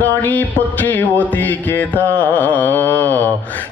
ಪ್ರಾಣಿ ಪಕ್ಷಿ ಓತಿಕೇತ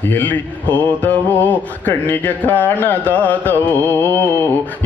ಎಲ್ಲಿ ಹೋದವೋ ಕಣ್ಣಿಗೆ ಕಾಣದಾದವೋ.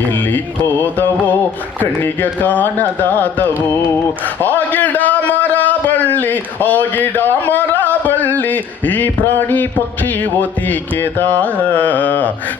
ಎಲ್ಲಿ ಹೋದವೋ ಕಣ್ಣಿಗೆ ಕಾಣದಾದವು. ಆ ಗಿಡ ಮರ ಬಳ್ಳಿ, ಆ ಗಿಡ ಮರ ಈ ಪ್ರಾಣಿ ಪಕ್ಷಿ ಓತಿಕೇದ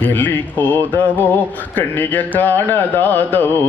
ಎಲ್ಲಿ ಹೋದವೋ ಕಣ್ಣಿಗೆ ಕಾಣದಾದವು.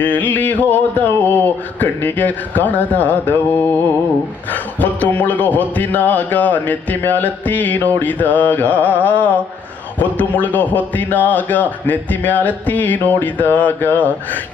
ಎಲ್ಲಿ ಹೋದವೋ ಕಣ್ಣಿಗೆ ಕಾಣದಾದವು. ಹೊತ್ತು ಮುಳುಗೋ ಹೊತ್ತಿನಾಗ ನೆತ್ತಿ ಮ್ಯಾಲತ್ತಿ ನೋಡಿದಾಗ ಹೊತ್ತು ಮುಳುಗ ಹೊತ್ತಿನಾಗ, ನೆತ್ತಿ ಮ್ಯಾಲೆತ್ತಿ ನೋಡಿದಾಗ,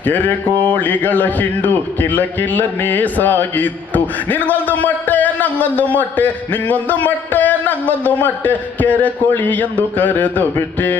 ಕೆರೆ ಕೋಳಿಗಳ ಹಿಂಡು ಕಿಲ್ಲ ಕಿಲ್ಲ ನೇಸಾಗಿತ್ತು. ನಿನಗೊಂದು ಮೊಟ್ಟೆ, ನಂಗೊಂದು ಮೊಟ್ಟೆ, ನಿಂಗೊಂದು ಮೊಟ್ಟೆ, ನಂಗೊಂದು ಮೊಟ್ಟೆ, ಕೆರೆ ಕೋಳಿ ಎಂದು ಕರೆದು ಬಿಟ್ಟೆ.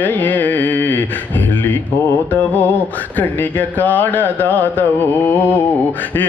ಎಲ್ಲಿ ಹೋದವೋ, ಕಣ್ಣಿಗೆ ಕಾಣದಾದವು,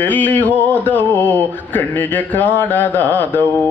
ಎಲ್ಲಿ ಹೋದವೋ, ಕಣ್ಣಿಗೆ ಕಾಣದಾದವು.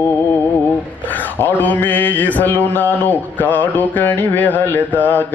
ಆಡು ಮೇಯಿಸಲು ನಾನು ಕಾಡು ಕಣಿವೆ ಹಲೆದಾಗ,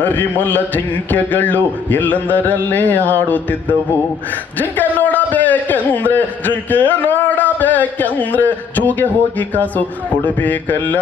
ನರಿಮೊಲ್ಲ ಜಿಂಕೆಗಳು ಎಲ್ಲೆಂದರಲ್ಲೇ ಹಾಡುತ್ತಿದ್ದವು. ಜಿಂಕೆ ನೋಡಬೇಕೆಂದ್ರೆ ಜಿಂಕೆ ನೋಡಬೇಕೆಂದ್ರೆ, ಜೂಗೆ ಹೋಗಿ ಕಾಸು ಕೊಡಬೇಕಲ್ಲ.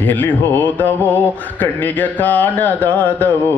ಎಲ್ಲಿ ಹೋದವೋ ಕಣ್ಣಿಗೆ ಕಾಣದಾದವು.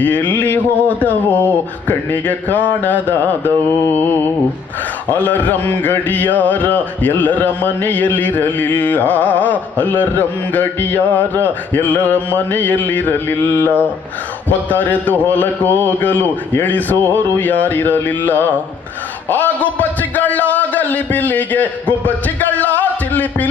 ಎಲ್ಲಿ ಹೋದವೋ ಕಣ್ಣಿಗೆ ಕಾಣದಾದವು. ಅಲರಂ ಗಡಿಯಾರ ಎಲ್ಲರ ಮನೆಯಲ್ಲಿರಲಿಲ್ಲ. ಅಲರಂ ಗಡಿಯಾರ ಎಲ್ಲರ ಮನೆಯಲ್ಲಿರಲಿಲ್ಲ. ಹೊತ್ತರೆದು ಹೊಲಕ್ಕೋಗಲು ಎಳಿಸೋರು ಯಾರಿರಲಿಲ್ಲ. ಆ ಗುಬ್ಬಚ್ಚಿಗಳಾಗಲಿ ಬಿಲ್ಲಿಗೆ ಗುಬ್ಬಚ್ಚಿಗಳ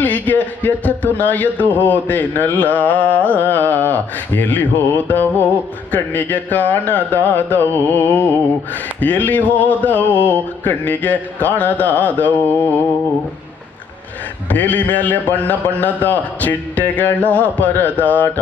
ಪಿಲ್ಲಿಗೆ ಎಚ್ಚೆತ್ತು ನಾ ಎದ್ದು ಹೋದೆನಲ್ಲ. ಎಲ್ಲಿ ಹೋದವೋ ಕಣ್ಣಿಗೆ ಕಾಣದಾದವು. ಎಲ್ಲಿ ಹೋದವೋ ಕಣ್ಣಿಗೆ ಕಾಣದಾದವು. ಬೇಲಿ ಮೇಲೆ ಬಣ್ಣ ಬಣ್ಣದ ಚಿಟ್ಟೆಗಳ ಪರದಾಟ.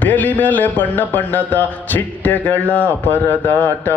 ಬೇಲಿ ಮೇಲೆ ಬಣ್ಣ ಬಣ್ಣದ ಚಿಟ್ಟೆಗಳ ಪರದಾಟ,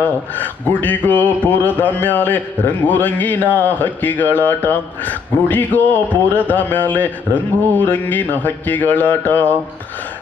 ಗುಡಿಗೋಪುರದ ಮ್ಯಾಲೆ ರಂಗು ರಂಗಿನ ಹಕ್ಕಿಗಳಾಟ, ಗುಡಿಗೋಪುರದ ಮ್ಯಾಲೆ ರಂಗು ರಂಗಿನ ಹಕ್ಕಿಗಳಾಟ.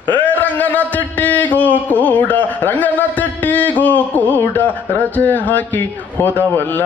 ಏ ರಂಗನ ತಿಟ್ಟಿಗೂ ಕೂಡ, ರಂಗನ ತಿಟ್ಟಿಗೂ ಕೂಡ ರಜೆ ಹಾಕಿ ಹೋದವಲ್ಲ.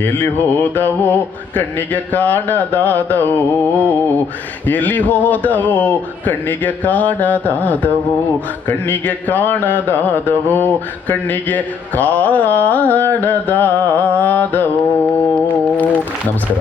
ಎಲ್ಲಿ ಹೋದವೋ ಕಣ್ಣಿಗೆ ಕಾಣದಾದವು. ಎಲ್ಲಿ ಹೋದವೋ ಕಣ್ಣಿಗೆ ಕಾಣದಾದವು. ಕಣ್ಣಿಗೆ ಕಾಣದಾದವು. ಕಣ್ಣಿಗೆ ಕಾಣದಾದವು. ನಮಸ್ಕಾರ.